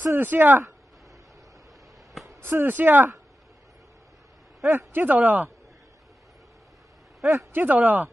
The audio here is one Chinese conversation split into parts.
四线啊四线啊接走了。哎接走了。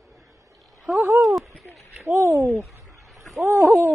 哦哦哦哦。